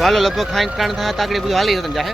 હાલો, લગભગ ખાઈ કારણ થાય તાકડી બધું હાલી જતું જાહે.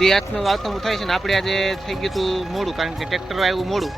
દી હાથનું વાતનું થાય છે ને આપણે આજે થઈ ગયું હતું મોડું, કારણ કે ટ્રેક્ટર આવ્યું મોડું.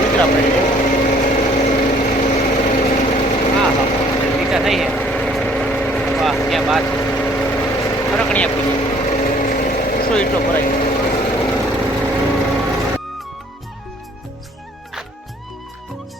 નીકળ્યા હા હા ઈચ્છા થઈ છે વાહ, ક્યાં બાત ફરકણી આપી છે ભરાય?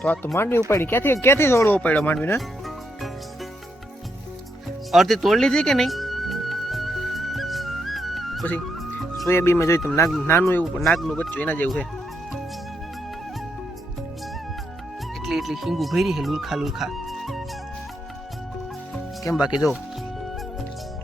તો આ તો માંડવી ઉપાડી. ક્યાંથી ક્યાંથી થોડું ઉપાડ્યો માંડવીને? અડધી તોડ લીધી કે નહીં? પછી સોયાબીનમાં જોઈ તમે, નાગ નાનું એવું, નાગનું બચ્ચું એના જેવું છે. એટલી એટલી હિંગુ ભરી છે, લુરખા લુરખા. કેમ બાકી જો,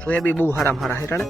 સોયાબી બહુ હારામ હારા હેઠાણે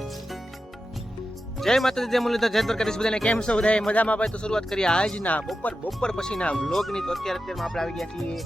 જય માતાજી, જય મુરલીધર, જય દ્વારકાધીશ, બધાને કેમ છો? બધા મજામાં ભાઈ તો શરૂઆત કરીએ આજના બપોર બપોર પછીના વ્લોગની તો અત્યારે અત્યારમાં આપણે આવી ગયા છીએ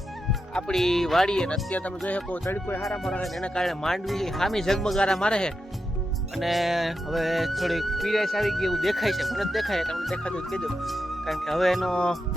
આપણી વાડીએ અને અત્યારે તમે જોઈ શકો તડકો હારા મારે છે એના કારણે માંડવી હામી ઝગમગારા મારે છે અને હવે થોડીક પીરાશ આવી ગઈ એવું દેખાય છે, મને જ દેખાય, તમને દેખાતું જ કહેજો. કારણ કે હવે એનો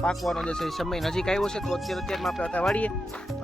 પાકવાનો જે છે સમય નજીક આવ્યો છે, તો અત્યારે અત્યારમાં આપણે હતા વાળીએ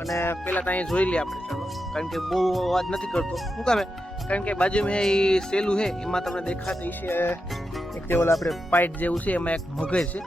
અને પહેલાં તો અહીંયા જોઈ લઈએ આપણે, ચાલો. કારણ કે બહુ અવાજ નથી કરતો. શું કામે કારણ કે બાજુમાં એ સેલું છે, એમાં તમને દેખાતી છે એક તે ઓલા આપણે પાઇટ જેવું છે, એમાં એક મગજ છે.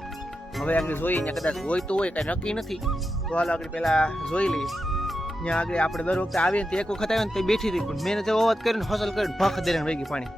હવે આગળ જોઈએ કદાચ હોય તો હોય, કાંઈ નક્કી નથી. તો આગળ પહેલાં જોઈ લઈએ. ત્યાં આગળ આપણે દર વખતે આવીએ તો એક વખત આવે ને તે બેઠી હતી પણ મેં જે અવાજ કરીને હસલ કરીને ભખ દઈને વહી ગઈ પાણી.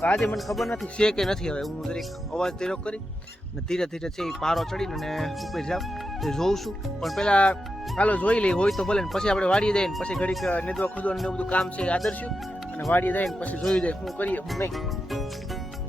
તો આજે મને ખબર નથી છે કે નથી હવે. હું જરીક અવાજ તેરો કરી અને ધીરે ધીરે છે એ પારો ચડીને અને ઉપર જાઉં તો જોઉં છું. પણ પહેલાં ચાલો જોઈ લઈએ, હોય તો ભલે ને. પછી આપણે વાળી જઈએ ને. પછી ઘડીક નેદવા ખોદવાનું એવું બધું કામ છે એ આદરશું અને દઈએ ને પછી જોઈ જાય શું કરીએ, શું નહીં.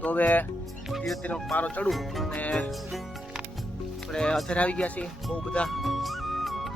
તો હવે ધીરે ધીરે પારો ચડું અને આપણે અધર આવી ગયા છીએ બહુ બધા.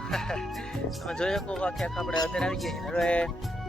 તમે જોઈ શકો આખા આપણે અત્યારે આવી ગયા હવે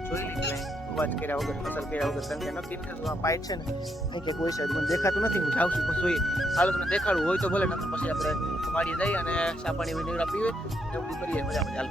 જોઈ લીધી અવાજ કર્યા વગર ફસલ કર્યા વગર, કારણ કે નક્કી નથી થતું. આ પાઇપ છે ને, અહીં કે કોઈ છે મને દેખાતું નથી. હું જાઉં છું પછી જોઈએ. હાલો, તમને દેખાડવું હોય તો ભલે, નકર પછી આપણે વાડીએ જઈએ અને સાપાણી પાણી નીકળા પીવે એવું કરીએ, મજા મજા હાલ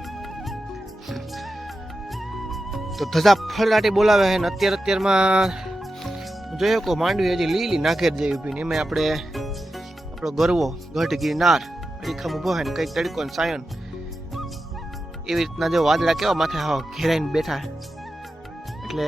તો ધજા ફળદાટી બોલાવે છે ને, અત્યારે અત્યારમાં જોયો કો માંડવી હજી લીલી નાખેર જેવી ઊભી ને, એમાં આપણે આપણો ગરવો ગઢ ગિરનાર અડીખમ ઊભો હોય ને, કંઈક તડકો ને સાયન એવી રીતના જો વાદળા કેવા માથે હા ઘેરાઈને બેઠા. એટલે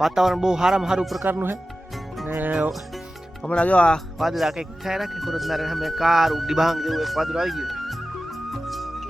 વાતાવરણ બહુ સારામાં સારું પ્રકારનું છે. અને હમણાં જો આ વાદળા કંઈક થાય રાખે ખુરદનારે અમે કાર ડિભાંગ જેવું એક વાદળું આવી ગયું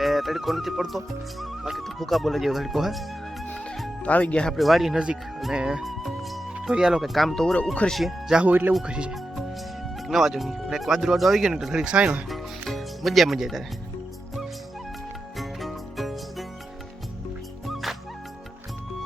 એટલે તડકો નથી પડતો. બાકી તો ભૂકા બોલે જેવો તડકો હે તો આવી ગયા આપણી વાડી નજીક અને જોઈએ આલો કે કામ તો ઉખરશે. જાહું એટલે ઉખરશે. નવા જૂની. એટલે એક વાદળું આવી ગયું ને તો ઘડીક સાયનો મજા મજા તારે.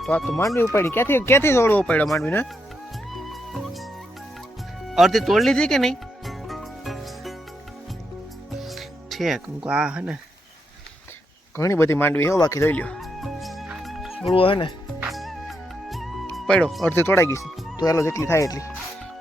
તો આ તો માંડવી ઉપાડી. ક્યાંથી ક્યાંથી થોડો પડ્યો માંડવીને? અડધી તોડ લીધી કે નહીં? ઠીક, હું આ હે ને, ઘણી બધી માંડવી હો બાકી જોઈ લ્યો. થોડું હે ને. પડ્યો, અડધી તોડાઈ ગઈ છે. તો એલો જેટલી થાય એટલી.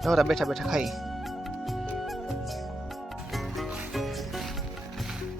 નવરા બેઠા બેઠા ખાઈ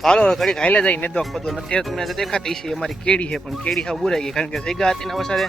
હાલો ઘડી હાલે જાય દોખ ખોદવા અત્યારે તમને દેખાતી છે અમારી કેડી છે, પણ કેડી હા બુરાઈ ગઈ, કારણ કે જગ્યા હતી ને વસારે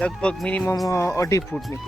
લગભગ મિનિમમ અઢી ફૂટની.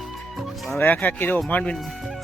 હવે આખા આખી જો માંડવી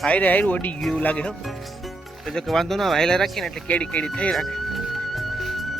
હાયરે હાયરું અડી ગયું એવું લાગે તો જો કે વાંધો ના હાયલા રાખીને એટલે કેડી કેડી થઈ રાખે.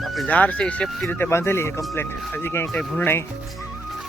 આપણે ઝાર છે એ સેફટી રીતે બાંધેલી છે કમ્પ્લેટ હજી ક્યાંય કંઈ ભૂરણાઈ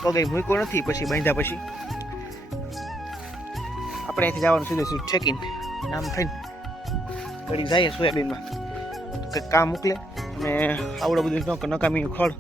પગે મૂક્યો નથી, પછી બાંધ્યા પછી. આપણે અહીંથી જવાનું સીધું સીધું ઠેકીને નામ થઈને ઘડી જઈએ સોયાબીનમાં. કંઈક કામ મોકલે. અને આવડું બધું નક નકામી ખડ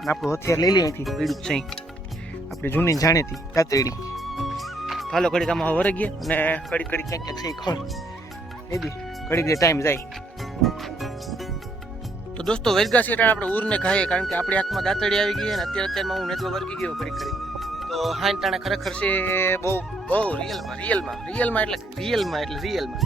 અને આપણું હથિયાર લઈ લઈએ અહીંથી પીડું છે આપણી જૂની જાણીતી દાતરેડી. હાલો, ઘડીક આમાં વરગીએ અને ઘડીક ઘડીક ક્યાંક ક્યાંક છે ખળ. ખડ ઘડી ઘડીક ટાઈમ જાય. તો દોસ્તો વેરગા સેટાણ આપણે ઉરને ખાઈએ, કારણ કે આપણી હાથમાં દાંતડી આવી ગઈ અને અત્યારે અત્યારમાં હું નેતવા વર્ગી ગયો ઘડીક ઘડીક. તો હાઈન ટાણે ખરેખર છે બહુ બહુ રિયલમાં રિયલમાં રિયલમાં એટલે રિયલમાં એટલે રિયલમાં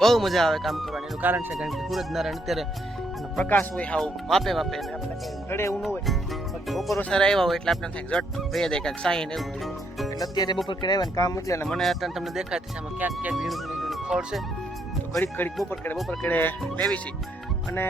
બહુ મજા આવે કામ કરવાની. એનું કારણ છે કારણ કે સૂરજ નારાયણ અત્યારે એનો પ્રકાશ હોય હાવ માપે માપે અને આપણે ઘડે એવું ન હોય. બપોર સારા આવ્યા હોય એટલે આપણે થાય ઝટ ભૈયા દે ક્યાંક સાઈ એવું એટલે અત્યારે બપોર કેળે આવ્યા ને કામ અને મને અત્યારે તમને દેખાય છે આમાં ક્યાંક ક્યાંક ઝીણું ઝીણું ખોળ છે. તો ઘડીક ઘડીક બપોર કેળે બપોર કેળે લેવી છે. અને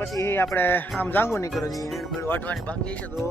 પછી આપણે આમ જાગવું નહીં કરો જે બધું વાટવાની બાકી છે, તો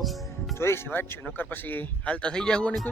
જોઈ છે વાંચશું નકર પછી હાલતા થઈ જાય કોઈ.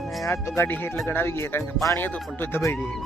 અને આજ તો ગાડી છે એટલે ગણ આવી ગઈ કારણ કે પાણી હતું, પણ તો દબાઈ દઈએ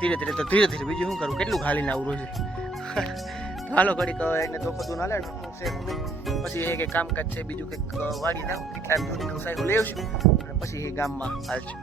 ધીરે ધીરે તો ધીરે ધીરે, બીજું શું કરું, કેટલું ખાલીને આવું રોજે? હાલો ઘડી કહો એને તો ખોટું ના લે હું છે પછી એ કે કામકાજ છે, બીજું કંઈક વાડી ના કેટલા દૂધનું સાહેબ લેવશું અને પછી એ ગામમાં હાલશું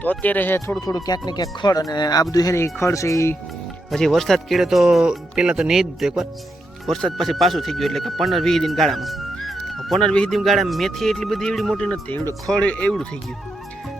તો અત્યારે છે થોડું થોડું ક્યાંક ને ક્યાંક ખડ, અને આ બધું છે ને એ ખડ છે, એ પછી વરસાદ કેળે તો પહેલાં તો નહીં જ એકવાર વરસાદ પછી પાછું થઈ ગયું એટલે કે પંદર વીસ દિન ગાળામાં. પંદર વીસ દિન ગાળામાં મેથી એટલી બધી એવડી મોટી નથી, એવડું ખડ એવડું થઈ ગયું.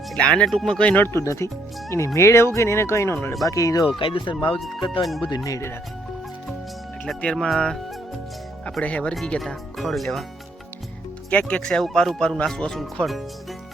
એટલે આને ટૂંકમાં કંઈ નડતું જ નથી. એની મેળ એવું કે એને કંઈ ન નડે. બાકી જો કાયદેસર માવજત કરતા હોય ને બધું નેડે રાખે. એટલે અત્યારમાં આપણે હે વર્ગી ગયા હતા ખડ લેવા. ક્યાંક ક્યાંક છે આવું પારું પારું નાસું આસું ખડ.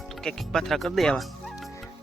તો ક્યાંક ક્યાંક પાથરા કરી દે આવા.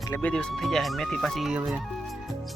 એટલે બે દિવસ થઈ જાય મેથી પાછી હવે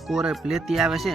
કોરે લેતી આવે છે.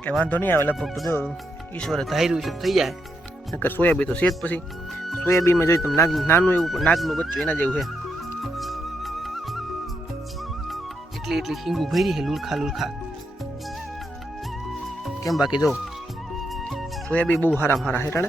એટલે વાંધો નહીં આવે, લગભગ તો જો ઈશ્વરે ધાર્યું છે, થઈ જાય. નકર સોયાબી તો છે જ પછી. સોયાબીમાં જોઈ તમે નાગ નાનું એવું, નાગનું બચ્ચું એના જેવું છે. એટલી એટલી હિંગું ભરી છે, લુરખા લુરખા. કેમ બાકી જો સોયાબી બહુ હારા હારા હેઠળ.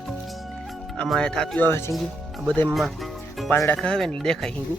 આમાં થાતું આવે છે આ બધા એમાં પાંદડા ખાવે ને દેખાય હિંગુ.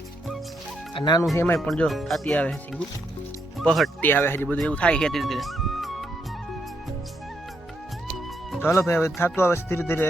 આ નાનું એમાંય પણ જો થાતી આવે હિંગુ. પહટતી આવે હજી બધું એવું થાય છે, ધીરે ધીરે. તો હાલો ભાઈ, હવે થતું આવે ધીરે ધીરે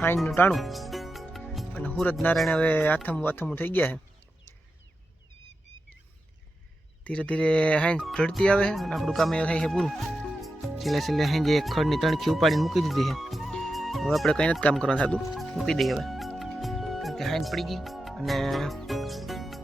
ફાઇનનું ટાણું. અને સુરજ નારાયણ હવે આથમું આથમું થઈ ગયા છે. ધીરે ધીરે હાઈન ચડતી આવે અને આપણું કામ એ થાય છે પૂરું. છેલ્લે છેલ્લે હાઈ જે ખડની તણખી ઉપાડીને મૂકી દીધી છે. હવે આપણે કંઈ નથી કામ કરવાનું થતું. મૂકી દઈએ હવે. કારણ કે હાઈન પડી ગઈ અને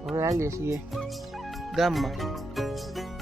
હવે આવીએ છીએ ગામમાં.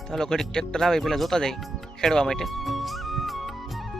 ચાલો ઘડીક ટ્રેક્ટર આવે પેલા જોતા જાય ખેડવા માટે.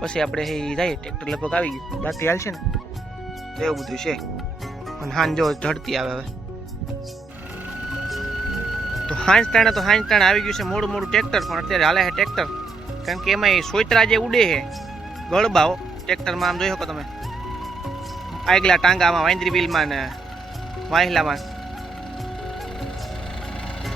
પછી આપણે એ જઈએ ટ્રેક્ટર લગભગ આવી ગયું. દાંતી હાલશે ને? એવું બધું છે. અને હાંજ જો ઝડતી આવે હવે. તો હાંજ તાણે તો હાંજ તાણે આવી ગયું છે. મોડું મોડું ટ્રેક્ટર પણ અત્યારે હાલે છે ટ્રેક્ટર કારણ કે એમાં એ સોયત્રા જે ઉડે છે, ગળબાઓ ટ્રેક્ટરમાં આમ જોઈ શકો તમે. આગલા ટાંગામાં વાંદરી બિલમાં ને વાહિલામાં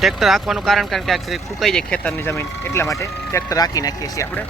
ટ્રેક્ટર હાંકવાનું કારણ કારણ કે સુકાઈ જાય ખેતરની જમીન, એટલા માટે ટ્રેક્ટર હાંકી નાખીએ છીએ આપણે.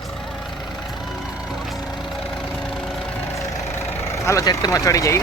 હાલો, ટ્રેક્ટરમાં ચડી જઈએ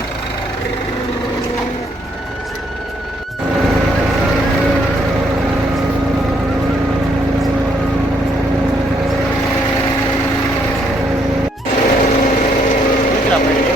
કેટલા પડે છે?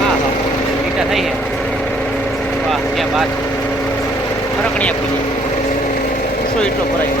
હા હા ઈટા થઈ છે વાહ ક્યાં બાત ફરકણીયા ખુલી સો એટલો ભરાય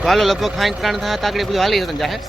તો હાલો, લગભગ ખાંચ ત્રણ થયા આગળ બધું હાલી હતું જાહેર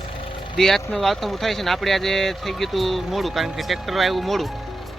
દી હાથમાં આવતું થાય છે ને આપણે આજે થઈ ગયું હતું મોડું, કારણ કે ટ્રેક્ટર આવ્યું મોડું.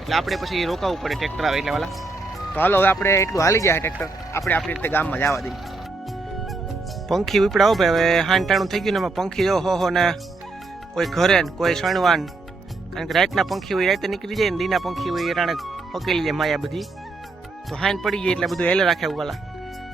એટલે આપણે પછી રોકાવું પડે ટ્રેક્ટર આવે એટલે વાલા. તો હાલો, હવે આપણે એટલું હાલી જાય ટ્રેક્ટર. આપણે આપણી રીતે ગામમાં જવા દઈએ. પંખી ઉપડાવો ભાઈ, હવે હાન ટાણું થઈ ગયું ને એમાં પંખી જો હો ને કોઈ ઘરે ને કોઈ શણવાન કારણ કે રાતના પંખી હોય રાતે નીકળી જાય ને, દીના પંખી હોય એ રાણે પકેલી જાય માયા બધી. તો હાન પડી ગઈ એટલે બધું હેલે રાખે વાલા.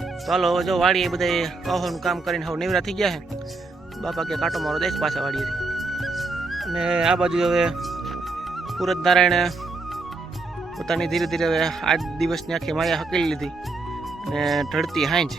હવે જો વાળી એ બધા અહોનું કામ કરીને હવે નેવરા થઈ ગયા છે. બાપા કે કાંટો મારો દેશ પાછા વાડીએથી અને આ બાજુ હવે પૂરત નારાયણે પોતાની ધીરે ધીરે હવે આજ દિવસની આખી માયા હકેલી લીધી અને ઢળતી હાંજ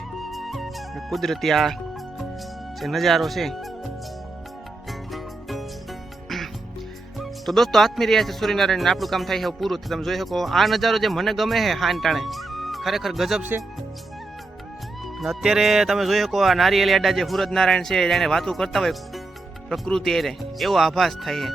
કુદરતી આ જે નજારો છે. તો દોસ્તો આત્મી રહ્યા છે સૂર્યનારાયણ આપણું કામ થાય છે પૂરું. તમે જોઈ શકો, આ નજારો જે મને ગમે છે, હાન ટાણે, ખરેખર ગજબ છે. અત્યારે તમે જોઈ શકો આ નારિયેલી અડા જે હુરત નારાયણ છે જાણે વાતો કરતા હોય પ્રકૃતિ એરે. એવો આભાસ થાય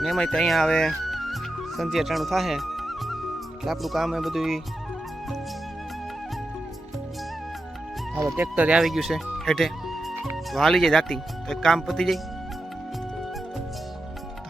ને એમાંય તો અહીંયા હવે સંધ્યા ટાણું થાય એટલે આપણું કામ એ બધું હવે ટ્રેક્ટર આવી ગયું છે હેઠે. વાલી જાય જાતી તો કામ પતી જાય.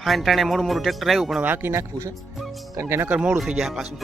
હાન ટાણે મોડું મોડું ટ્રેક્ટર આવ્યું, પણ વાંકી નાખવું છે. કારણ કે નકર મોડું થઈ જાય પાછું.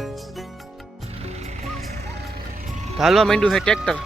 હાલવા માંડ્યું છે ટ્રેક્ટર.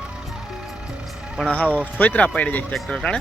પણ હા સોયત્રા પડી જાય ટ્રેક્ટર, જાણે?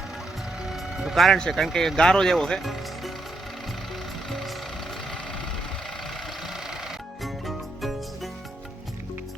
એનું કારણ છે, કારણ કે ગારો જેવો છે.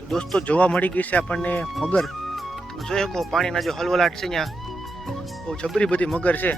દોસ્તો, જોવા મળી ગઈ છે આપણને મગર. તમે જોઈ શકો પાણીના જો હલવલાટ છે ત્યાં બહુ જબરી બધી મગર છે.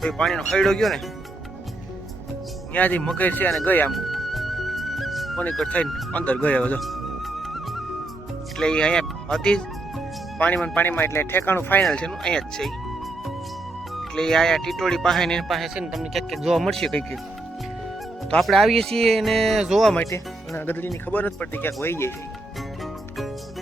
તો એ પાણીનો હળડો ગયો ને ત્યાંથી મગર છે અને ગઈ આમ. કોનીકર થઈને અંદર ગયો જો. એટલે એ અહીંયા હતી જ. પાણીમાં પાણીમાં એટલે ઠેકાણું ફાઇનલ છે એનું અહીંયા જ છે એટલે એ આયા ટીટોળી પાસે ને પાસે છે ને, તમને ક્યાંક ક્યાંક જોવા મળશે કંઈક તો આપણે આવીએ છીએ એને જોવા માટે. અને ગદડીની ખબર નથી પડતી ક્યાંક વહી જાય છે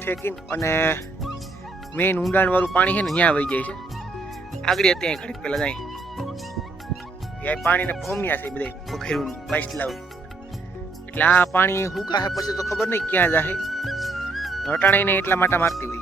ઠેકીને અને મેઇન ઊંડાણવાળું પાણી છે ને, ત્યાં વહી જાય છે. આગળ ત્યાં ઘડીક પહેલાં જાય. એ પાણીને ભોમ્યા છે બધે બખેરું બાઈસ લાવું એટલે આ પાણી હુકાશે પછી તો ખબર નહીં ક્યાં જાહે. રટાણીને એટલા માટે મારતી હોય.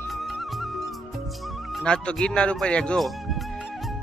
ના તો ગિરનાર ઉપર એક જો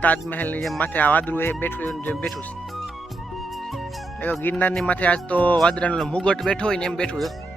તાજમહેલની જેમ માથે આ વાદરું એ બેઠું જેમ બેઠું છે. ગિરનારની માથે આજ તો વાદરાનો મુગટ બેઠો હોય ને એમ બેઠું છે.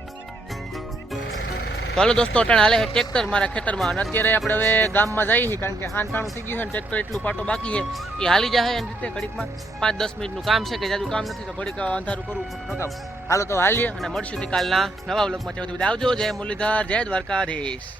તો હાલો દોસ્તો, અટાણે હાલે છે ટ્રેક્ટર. મારા ખેતરમાં અને અત્યારે આપણે હવે ગામમાં જઈએ છીએ, કારણ કે હાનકાણું થઈ ગયું છે ને ટ્રેક્ટર એટલું પાટો બાકી છે, એ હાલી જાય એની રીતે ઘડીકમાં પાંચ દસ મિનિટનું કામ છે, કે જાજુ કામ નથી, તો ઘડીક અંધારું કરવું ખોટું નકામ. હાલો તો હાલીએ અને મળશું તે કાલના નવા વ્લોગમાં. ત્યાં બધા આવજો. જય મુરલીધર, જય દ્વારકાધીશ.